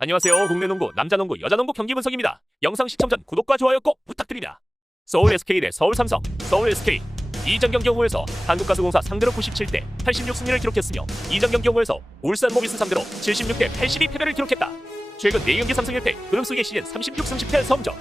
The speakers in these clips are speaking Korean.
안녕하세요. 국내 농구, 남자 농구, 여자 농구 경기 분석입니다. 영상 시청 전 구독과 좋아요 꼭 부탁드립니다. 서울 SK 대 서울 삼성, 서울 SK 이전 경기 후에서 한국가스공사 상대로 97대 86 승리를 기록했으며 이전 경기 후에서 울산 모비스 상대로 76대 82 패배를 기록했다. 최근 4경기 3승 1패, 흐름 속의 시즌 36 30패 성적.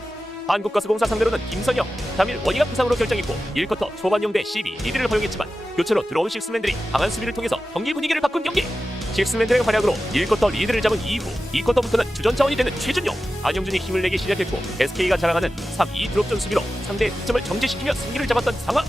한국가스공사 상대로는 김선영, 담일 원희가 부상으로 결정했고 1쿼터 초반 0대 12 리드를 허용했지만 교체로 들어온 식스맨들이 강한 수비를 통해서 경기 분위기를 바꾼 경기. 식스맨들의 활약으로 1쿼터 리드를 잡은 이후 2쿼터부터는 주전 자원이 되는 최준용, 안영준이 힘을 내기 시작했고 SK가 자랑하는 3-2 드롭전 수비로 상대의 득점을 정지시키며 승리를 잡았던 상황.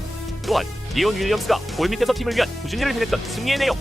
또한 리온 윌리엄스가 골 밑에서 팀을 위한 꾸준히를 해냈던 승리의 내용.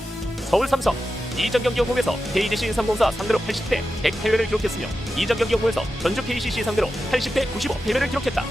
서울 삼성 이전 경기 후에서 KGC 인삼공사 상대로 80대 100 패배를 기록했으며 이전 경기 후에서 전주 KCC 상대로 80대 95 패배를 기록했다.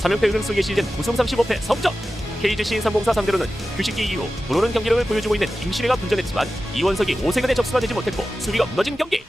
3연패 흐름 속의 시즌 9승 35패 성적. KGC 인삼공사 상대로는 휴식기 이후 불오른 경기력을 보여주고 있는 김시래가 분전했지만 이원석이 5세근에 접수가 되지 못했고 수비가 무너진 경기.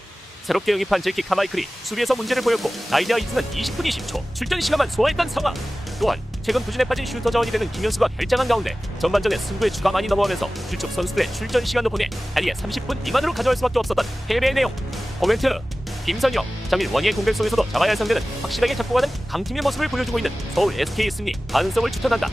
새롭게 영입한 제키 카마이클이 수비에서 문제를 보였고 나이지아 이스는 20분 20초 출전 시간만 소화했던 상황. 또한 최근 부진에 빠진 슈터 자원이 되는 김현수가 결장한 가운데 전반전에 승부에 주가 많이 넘어가면서 주축 선수들의 출전 시간도 보내 아예 30분 미만으로 가져갈 수밖에 없었던 패배의 내용. 코멘트 김선영, 장일 원희의 공격 속에서도 잡아야 할 상대는 확실하게 잡고 가는 강팀의 모습을 보여주고 있는 서울 SK 승리 가능성을 추천한다.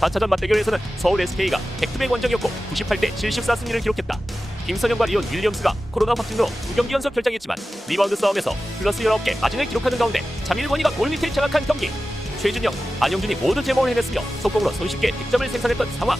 4차전 맞대결에서는 서울 SK가 백투백 원정이었고 98대 74 승리를 기록했다. 김선영과 리온 윌리엄스가 코로나 확진으로 두 경기 연속 결장했지만 리바운드 싸움에서 플러스 19개 마진을 기록하는 가운데 자밀원희가 골 밑을 장악한 경기. 최준영, 안영준이 모두 제목을 해냈으며 속공으로 손쉽게 득점을 생산했던 상황.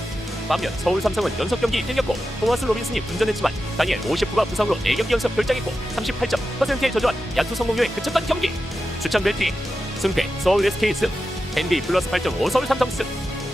반면 서울 삼성은 연속 경기 1등이었고 토마스 로빈슨이 분전했지만 다니엘 오셰프가 부상으로 4경기 연속 결장했고 38.%에 저조한 야투 성공률에 그쳤던 경기. 추천 벨팅 승패 서울 SK 승 NBA 플러스 8.5 서울 삼성 승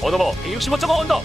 언어버 165.5 언더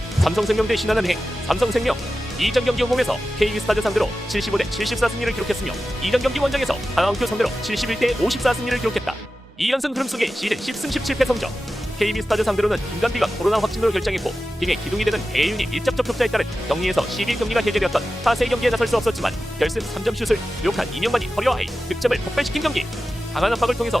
삼성생명 대 신한은행 삼성생명 이전 경기 홈에서 KB스타즈 상대로 75대 74 승리를 기록했으며 이전 경기 원정에서 한화원큐 상대로 71대 54 승리를 기록했다. 2연승 흐름 속에 시즌 10승 17패 성적. KB스타즈 상대로는 김간비가 코로나 확진으로 결정했고 팀의 기둥이 되는 배윤이 밀접 접촉자에 따른 격리에서 12 경기가 해제되었던 타세 경기에 나설 수 없었지만 결승 3점 슛을 기록한 이명만이 허리와하이 득점을 폭발시킨 경기. 강한 압박을 통해서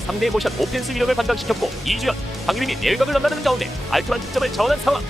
상대의 모션 오펜스 위력을 반감시켰고 이주연, 강유림이 내각을 넘나드는 가운데 알토란 득점을 자원한 상황.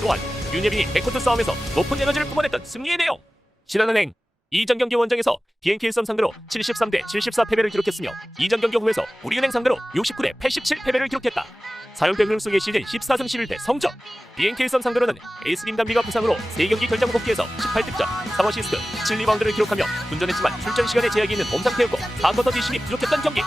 또한 윤예빈이 백코트 싸움에서 높은 에너지를 뿜어냈던 승리의 내용. 신한은행 이전 경기 원정에서 BNK 썸 상대로 73대 74 패배를 기록했으며 이전 경기 후에서 우리은행 상대로 69대 87 패배를 기록했다. 사용대 흐름 속의 시즌 14승 11패 성적. BNK 썸 상대로는 에이스 김단비가 부상으로 3경기 결장 복귀에서 18득점 3어시스트 7리바운드를 기록하며 분전했지만 출전 시간에 제약이 있는 몸 상태였고 4쿼터 뒷심이 부족했던 경기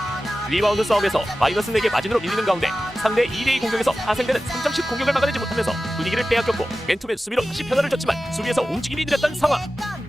리바운드 싸움에서 마이너스 4개 마진으로 밀리는 가운데 상대 2대2 공격에서 하생되는 3점씩 공격을 막아내지 못하면서 분위기를 빼앗겼고 맨투맨 수비로 다시 편화를 줬지만 수비에서 움직임이 느렸던 상황.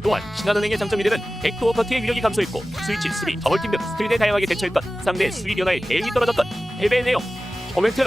또한 신한은행의 장점이 되는 백도어 커트의 위력이 감소했고 스위치, 수비, 더블팀 등 스틸에 다양하게 대처했던 상대의 수비 변화에 대응이 떨어졌던 패배의 내용. 코멘트.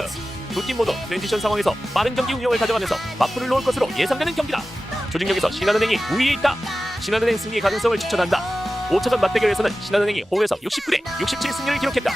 두팀 모두 트랜지션 상황에서 빠른 경기 운영을 가져가면서 맞불을 놓을 것으로 예상되는 경기다. 조직력에서 신한은행이 우위에 있다. 신한은행 승리 가능성을 추천한다 5차전 맞대결에서는 신한은행이 홈에서 69대 67 승리를 기록했다.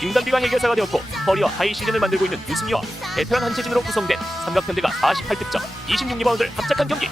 김단비가 해결사가 되었고 커리어 하이 시즌을 만들고 있는 유승희와 베테랑 한채진으로 구성된 삼각편대가 48득점 26리바운드를 합작한 경기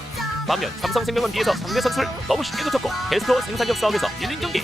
반면 삼성생명은 뒤에서 상대 선수를 너무 쉽게 놓쳤고 베스트워 생산력 싸움에서 밀린 경기.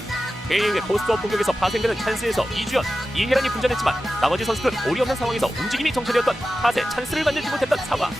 대행의 포스트업 공격에서 파생되는 찬스에서 이주연, 이혜란이 분전했지만 나머지 선수들은 오리 없는 상황에서 움직임이 정체되었던 탓에 찬스를 만들지 못했던 상황.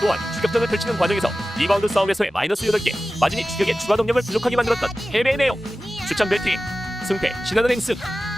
또한 추격전을 펼치는 과정에서 리바운드 싸움에서의 마이너스 8개 마진이 추격의 추가 동력을 부족하게 만들었던 패배의 내용. 추천 배팅 승패 신한은행 승.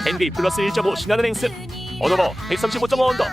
NBA 플러스 1.5 신한은행 승. 언어버 135.5 언더.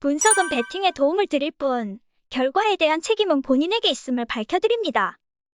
분석은 배팅에 도움을 드릴 뿐, 결과에 대한 책임은 본인에게 있음을 밝혀드립니다.